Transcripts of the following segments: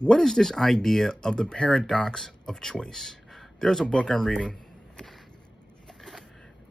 What is this idea of the paradox of choice? There's a book I'm reading.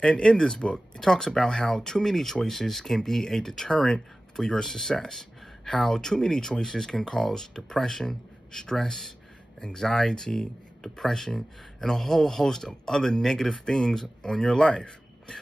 And in this book, it talks about how too many choices can be a deterrent for your success. How too many choices can cause depression, stress, anxiety, depression, and a whole host of other negative things on your life.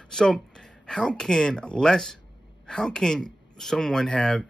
So, how can less how can someone have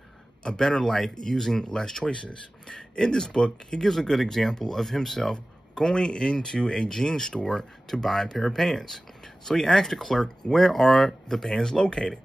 a better life using less choices? In this book, he gives a good example of himself going into a jean store to buy a pair of pants. So he asked the clerk, Where are the pants located?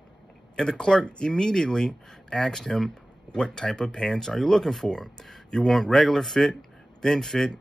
And the clerk immediately asked him, What type of pants are you looking for? You want regular fit, thin fit,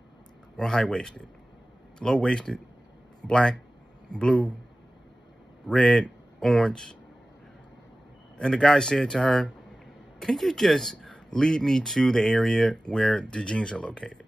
or high waisted? Low waisted, black, blue, red, orange. And the guy said to her, Can you just lead me to the area where the jeans are located?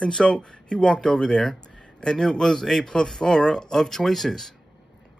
And so he walked over there, and it was a plethora of choices.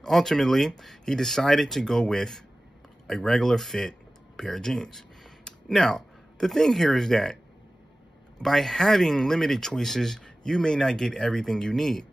Ultimately, he decided to go with a regular fit pair of jeans. Now, the thing here is that by having limited choices, you may not get everything you need.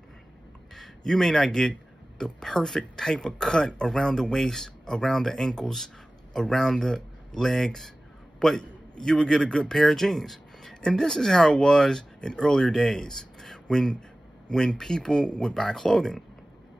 You may not get the perfect type of cut around the waist, around the ankles, around the legs, but you would get a good pair of jeans. And this is how it was in earlier days when when people would buy clothing.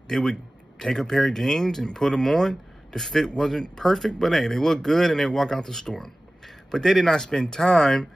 They would take a pair of jeans and put them on. The fit wasn't perfect, but hey, they look good and they walk out the store. But they did not spend time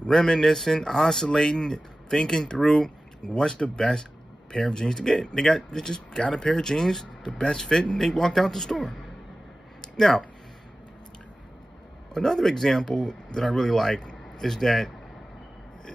reminiscing, oscillating, thinking through what's the best pair of jeans to get. They got they just got a pair of jeans, the best fit, and they walked out the store. Now, another example that I really like is that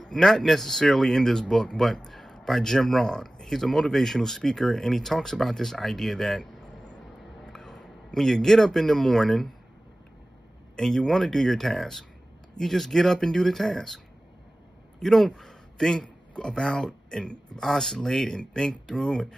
not necessarily in this book, but by Jim Rohn. He's a motivational speaker, and he talks about this idea that when you get up in the morning and you want to do your task, you just get up and do the task. You don't think about and oscillate and think through and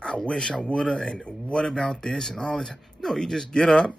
I wish I woulda and what about this and all the time. No, you just get up,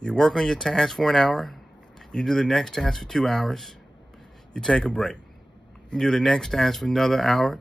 you work on your task for an hour, you do the next task for two hours, you take a break. You do the next task for another hour,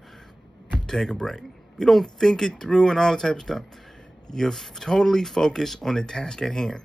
take a break. You don't think it through and all the type of stuff. You're totally focused on the task at hand.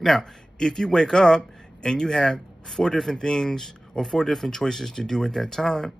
Now, if you wake up and you have four different things or four different choices to do at that time,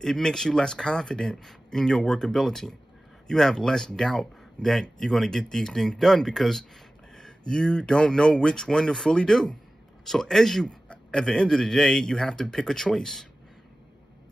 it makes you less confident in your workability. You have less doubt that you're going to get these things done because you don't know which one to fully do. So as you, at the end of the day, you have to pick a choice.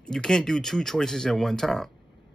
You can't do two choices at one time.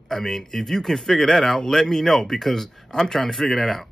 I mean, if you can figure that out, let me know because I'm trying to figure that out.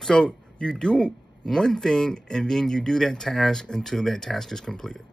So you do one thing and then you do that task until that task is completed.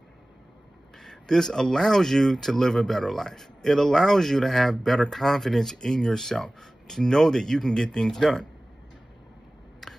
This allows you to live a better life. It allows you to have better confidence in yourself, to know that you can get things done.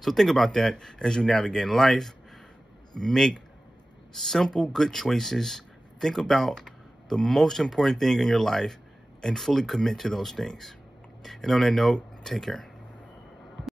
So think about that as you navigate in life. Make simple, good choices. Think about the most important thing in your life and fully commit to those things. And on that note, take care.